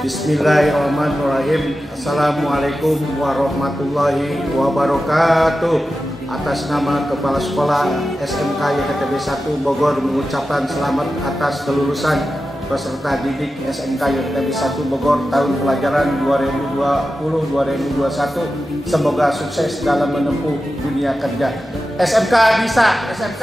Bismillahirrahmanirrahim. Assalamualaikum warahmatullahi wabarakatuh. Atas nama Kepala Sekolah SMK YKTB 1 Bogor mengucapkan selamat atas kelulusan peserta didik SMK YKTB 1 Bogor tahun pelajaran 2020-2021 Semoga sukses dalam menempuh dunia kerja. SMK bisa, SMK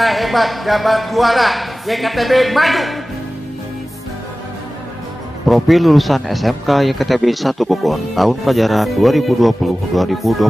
hebat, jabat juara YKTB maju Profil lulusan SMK YKTB 1 Bogor tahun pelajaran 2020-2021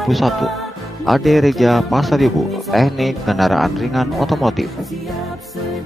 Ade Reja Pasaribu, Teknik Kendaraan Ringan Otomotif.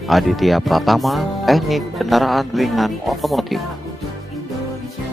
Aditya Pratama, Teknik Kendaraan Ringan Otomotif.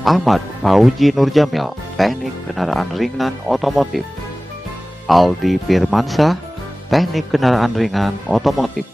Ahmad Fauji Nurjamil, Teknik Kendaraan Ringan Otomotif. Aldi Firmansyah, Teknik Kendaraan Ringan Otomotif.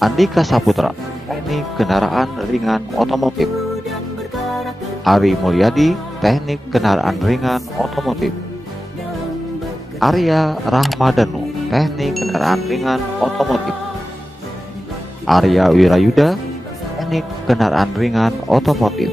Andika Saputra, Teknik Kendaraan Ringan Otomotif. Ari Mulyadi, Teknik Kendaraan Ringan Otomotif. Arya Rahmadanu, Teknik Kendaraan Ringan Otomotif. Arya Wirayuda, Teknik Kendaraan Ringan Otomotif.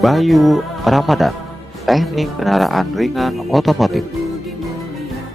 Bayu Ramadan, Teknik Kendaraan Ringan Otomotif.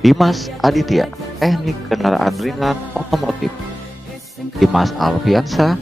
Dimas Aditya, Teknik Kendaraan Ringan Otomotif. Dimas Alfiansa,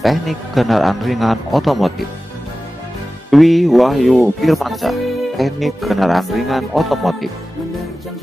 Teknik Kendaraan Ringan Otomotif. Dwi Wahyu Firmansyah, Teknik Kendaraan Ringan Otomotif.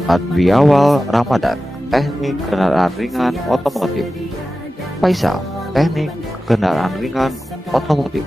Adriawal Ramadan, Teknik Kendaraan Ringan Otomotif. Faisal, Teknik Kendaraan Ringan Otomotif.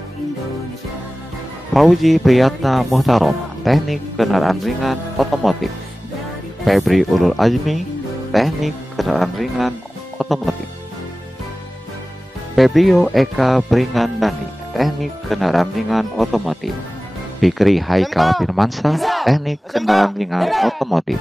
Fauji Priyatna Muhtarom, Teknik Kendaraan Ringan Otomotif. Febri Ulul Azmi, Teknik Kendaraan Ringan Otomotif. Febrio Eka Beringan Dani, Teknik Kendaraan Ringan Otomotif. Fikri Haikal Firmansyah, Teknik Kendaraan Ringan Otomotif.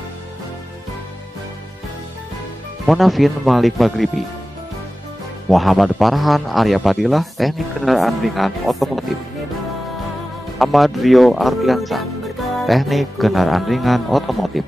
Monafin Malik Magribi Muhammad Farhan Arya Padilah Teknik Kendaraan Ringan Otomotif. Ahmad Rio Ardiansah Teknik Kendaraan Ringan Otomotif.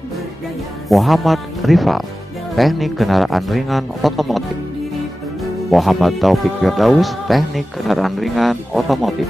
Muhammad Rifal Teknik Kendaraan Ringan Otomotif Muhammad Taufik Firdaus Teknik Kendaraan Ringan Otomotif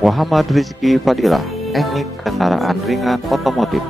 Muhammad Rizky Fadilah Teknik Kendaraan Ringan Otomotif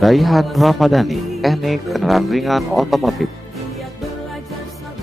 Raihan Ramadhani, Teknik Kendaraan Ringan Otomotif.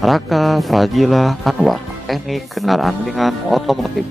Raka Fajila Anwar, Teknik Kendaraan Ringan Otomotif.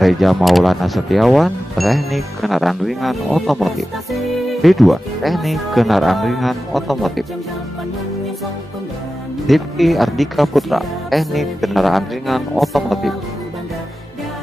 Reja Maulana Setiawan, Teknik Kendaraan Ringan Otomotif. Ridwan, Teknik Kendaraan Ringan Otomotif. Rifki Ardika Putra, Teknik Kendaraan Ringan Otomotif.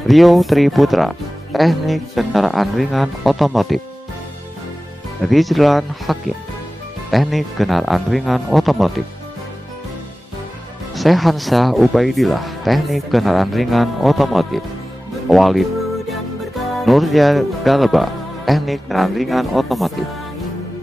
Rio Triputra, Teknik Kendaraan Ringan Otomotif. Rizlan Hakim Teknik Kendaraan Ringan Otomotif Sehansa Ubaidillah Teknik Kendaraan Ringan Otomotif Walid Nurja Galba Teknik Kendaraan Ringan Otomotif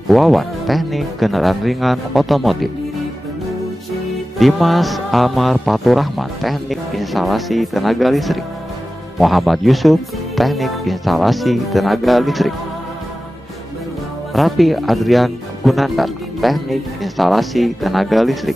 Wawan Teknik Kendaraan Ringan Otomotif Dimas Amar Paturahman Teknik Instalasi Tenaga Listrik Muhammad Yusuf Teknik Instalasi Tenaga Listrik Rapi Adrian Gunandar, Teknik Instalasi Tenaga Listrik.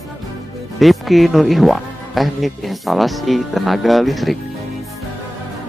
Rifki Nur Ihwan, Teknik Instalasi Tenaga Listrik.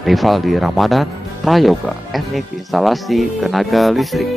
Rivaldi Ramadan, Prayoga, Teknik Instalasi Tenaga Listrik.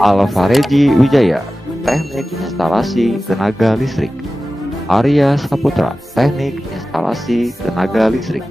Alvareji Wijaya, Teknik Instalasi Tenaga Listrik. Arya Saputra, Teknik Instalasi Tenaga Listrik.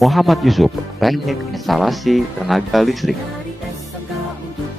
Muhammad Yusuf, Teknik Instalasi Tenaga Listrik.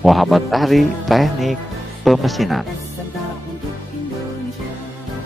Muhammad Tahri Teknik Pemesinan.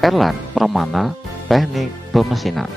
Erlan Permana Teknik Pemesinan.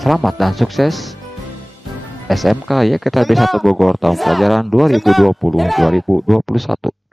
Selamat dan sukses. SMK YKTB 1 Bogor tahun pelajaran 2020-2021